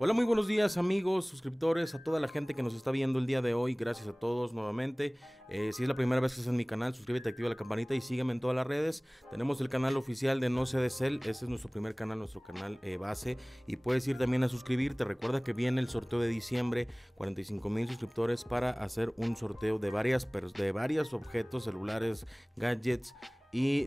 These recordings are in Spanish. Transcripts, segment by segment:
Hola, muy buenos días amigos, suscriptores, a toda la gente que nos está viendo el día de hoy. Gracias a todos nuevamente. Eh, si es la primera vez que estás en mi canal, suscríbete, activa la campanita y sígueme en todas las redes. Tenemos el canal oficial de No Se de Cel. Ese es nuestro primer canal, nuestro canal eh, base. Y puedes ir también a suscribirte. Recuerda que viene el sorteo de diciembre, 45 mil suscriptores para hacer un sorteo de varias, de varios objetos, celulares, gadgets y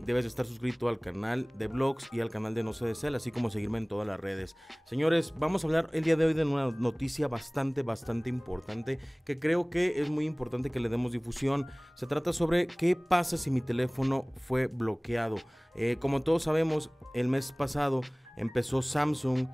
debes estar suscrito al canal de blogs y al canal de No sé de así como seguirme en todas las redes. Señores, vamos a hablar el día de hoy de una noticia bastante, bastante importante que creo que es muy importante que le demos difusión. Se trata sobre qué pasa si mi teléfono fue bloqueado. Eh, como todos sabemos, el mes pasado empezó Samsung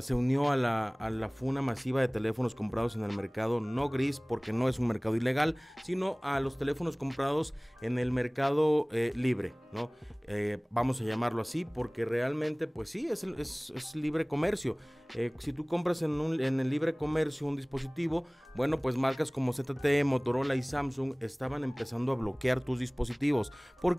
se unió a la, a la, funa masiva de teléfonos comprados en el mercado no gris, porque no es un mercado ilegal, sino a los teléfonos comprados en el mercado eh, libre, ¿no? Eh, vamos a llamarlo así, porque realmente, pues sí, es, es, libre comercio. Eh, si tú compras en, un, en, el libre comercio un dispositivo, bueno, pues marcas como ZTE, Motorola y Samsung estaban empezando a bloquear tus dispositivos. ¿Por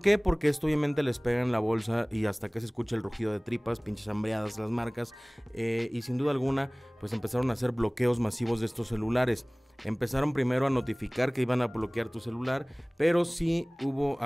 qué? Porque esto obviamente les pega en la bolsa y hasta que se escucha el rugido de tripas, pinches hambreadas las marcas. Eh, y sin duda alguna, pues empezaron a hacer bloqueos masivos de estos celulares. Empezaron primero a notificar que iban a bloquear tu celular, pero sí hubo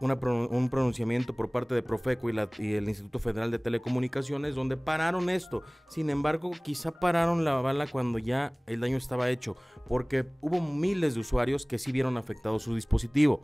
un pronunciamiento por parte de Profeco y, y, el Instituto Federal de Telecomunicaciones donde pararon esto. Sin embargo, quizá pararon la bala cuando ya el daño estaba hecho, porque hubo miles de usuarios que sí vieron afectado su dispositivo.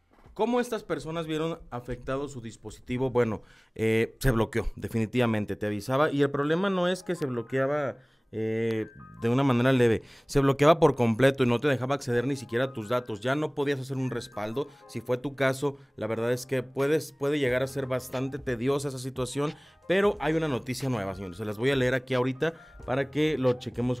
¿Cómo estas personas vieron afectado su dispositivo? Bueno, eh, se bloqueó, definitivamente, te avisaba. Y el problema no es que se bloqueaba eh, de una manera leve, se bloqueaba por completo y no te dejaba acceder ni siquiera a tus datos. Ya no podías hacer un respaldo. Si fue tu caso, la verdad es que puedes, puede llegar a ser bastante tediosa esa situación. Pero hay una noticia nueva, señores. Se las voy a leer aquí ahorita para que lo chequemos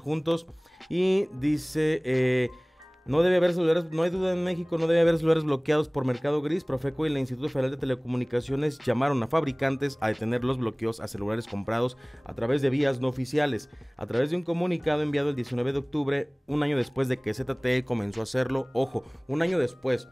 juntos. Y dice... Eh, no debe haber celulares, no hay duda en México, no debe haber celulares bloqueados por Mercado Gris. Profeco y el Instituto Federal de Telecomunicaciones llamaron a fabricantes a detener los bloqueos a celulares comprados a través de vías no oficiales. A través de un comunicado enviado el 19 de octubre, un año después de que ZTE comenzó a hacerlo, ojo, un año después.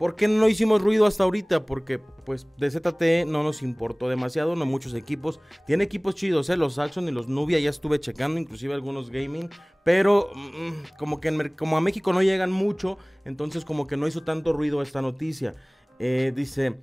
¿Por qué no hicimos ruido hasta ahorita? Porque pues de ZTE no nos importó demasiado, no muchos equipos. Tiene equipos chidos, ¿eh? los Saxon y los Nubia ya estuve checando, inclusive algunos gaming. Pero mm, como que como a México no llegan mucho, entonces como que no hizo tanto ruido esta noticia. Eh, dice,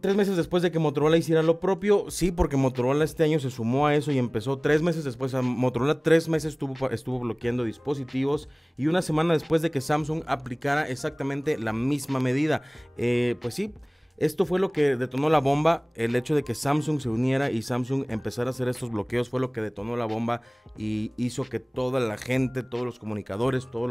tres meses después de que Motorola hiciera lo propio, sí, porque Motorola este año se sumó a eso y empezó tres meses después. Motorola tres meses estuvo, estuvo bloqueando dispositivos y una semana después de que Samsung aplicara exactamente la misma medida. Eh, pues sí, esto fue lo que detonó la bomba. El hecho de que Samsung se uniera y Samsung empezara a hacer estos bloqueos fue lo que detonó la bomba y hizo que toda la gente, todos los comunicadores, todos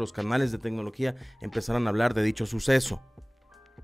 los canales de tecnología empezaran a hablar de dicho suceso.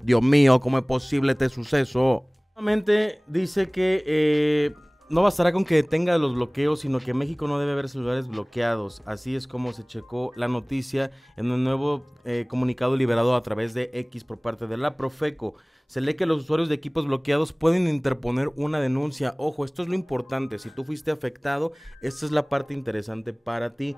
Dios mío, ¿cómo es posible este suceso? Nuevamente dice que eh, no bastará con que tenga los bloqueos, sino que México no debe haber celulares bloqueados. Así es como se checó la noticia en un nuevo eh, comunicado liberado a través de X por parte de la Profeco. Se lee que los usuarios de equipos bloqueados pueden interponer una denuncia. Ojo, esto es lo importante. Si tú fuiste afectado, esta es la parte interesante para ti.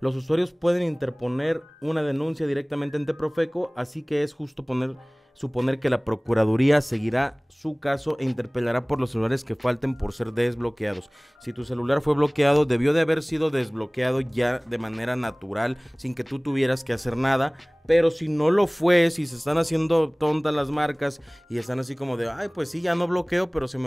Los usuarios pueden interponer una denuncia directamente ante Profeco, así que es justo poner suponer que la Procuraduría seguirá su caso e interpelará por los celulares que falten por ser desbloqueados. Si tu celular fue bloqueado, debió de haber sido desbloqueado ya de manera natural, sin que tú tuvieras que hacer nada. Pero si no lo fue, si se están haciendo tontas las marcas y están así como de, ay, pues sí, ya no bloqueo, pero se me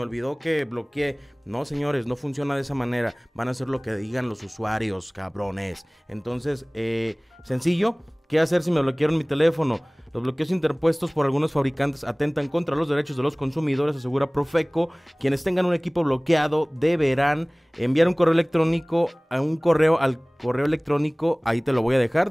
olvidó que bloqueé. No, señores, no funciona de esa manera. Van a hacer lo que digan los usuarios, cabrones. Entonces, eh, sencillo, ¿qué hacer si me bloquearon mi teléfono? Los bloqueos interpuestos por algunos fabricantes atentan contra los derechos de los consumidores, asegura Profeco. Quienes tengan un equipo bloqueado deberán enviar un correo electrónico a un correo al correo electrónico, ahí te lo voy a dejar,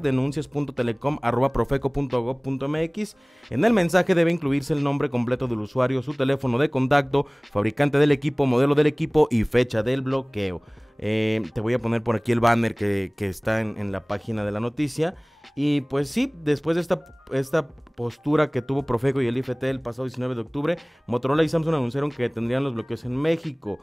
denuncias.telecom@profeco.gov.mx. En el mensaje debe incluirse el nombre completo del usuario, su teléfono de contacto, fabricante del equipo, modelo del equipo y fecha del bloqueo. Eh, te voy a poner por aquí el banner que, está en, la página de la noticia. Y pues sí, después de esta, esta postura que tuvo Profeco y el IFT el pasado 19 de octubre, Motorola y Samsung anunciaron que tendrían los bloqueos en México.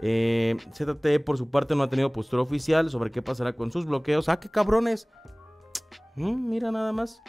Eh, ZTE por su parte no ha tenido postura oficial sobre qué pasará con sus bloqueos. ¡Ah, qué cabrones! Mm, mira nada más.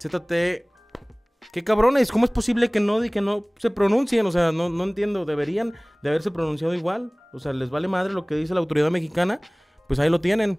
ZTE qué cabrones, ¿cómo es posible que no, que no se pronuncien? O sea, no, no entiendo, deberían de haberse pronunciado igual. O sea, les vale madre lo que dice la autoridad mexicana, pues ahí lo tienen.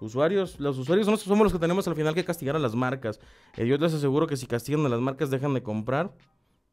Usuarios, los usuarios son, somos los que tenemos al final que castigar a las marcas. Eh, yo les aseguro que si castigan a las marcas, dejan de comprar,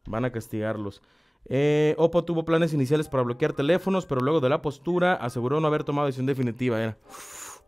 van a castigarlos. Eh, Oppo tuvo planes iniciales para bloquear teléfonos, pero luego de la postura aseguró no haber tomado decisión definitiva. Era.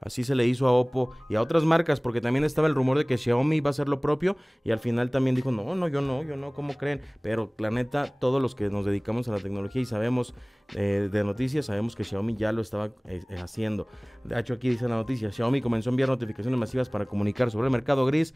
Así se le hizo a Oppo y a otras marcas, porque también estaba el rumor de que Xiaomi iba a hacer lo propio y al final también dijo, no, no, yo no, yo no, ¿cómo creen? Pero la neta, todos los que nos dedicamos a la tecnología y sabemos eh, de noticias, sabemos que Xiaomi ya lo estaba eh, eh, haciendo. De hecho, aquí dice la noticia, Xiaomi comenzó a enviar notificaciones masivas para comunicar sobre el mercado gris,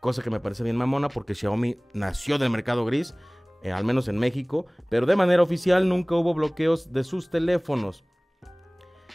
cosa que me parece bien mamona porque Xiaomi nació del mercado gris, al menos en México, pero de manera oficial nunca hubo bloqueos de sus teléfonos.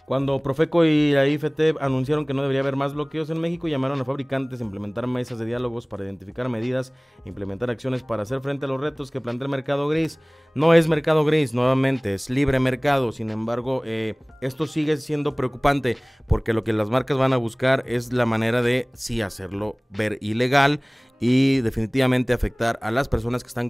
Cuando Profeco y la IFT anunciaron que no debería haber más bloqueos en México, llamaron a fabricantes a implementar mesas de diálogos para identificar medidas, implementar acciones para hacer frente a los retos que plantea el mercado gris. No es mercado gris, nuevamente, es libre mercado. Sin embargo, eh, esto sigue siendo preocupante porque lo que las marcas van a buscar es la manera de sí hacerlo ver ilegal y definitivamente afectar a las personas que están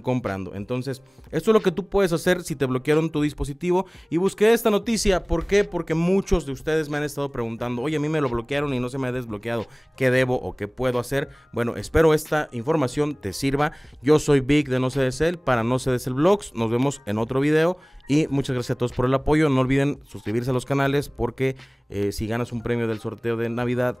comprando. Entonces, esto es lo que tú puedes hacer si te bloquearon tu dispositivo. Y busqué esta noticia. ¿Por qué? Porque muchos de ustedes me han estado preguntando, oye, a mí me lo bloquearon y no se me ha desbloqueado. ¿Qué debo o qué puedo hacer? Bueno, espero esta información te sirva. Yo soy Vic de No Des para No Se Des el Vlogs. Nos vemos en otro video. Y muchas gracias a todos por el apoyo. No olviden suscribirse a los canales porque eh, si ganas un premio del sorteo de Navidad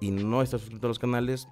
y no estás suscrito a los canales,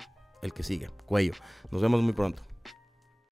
el que sigue. Cuello. Nos vemos muy pronto.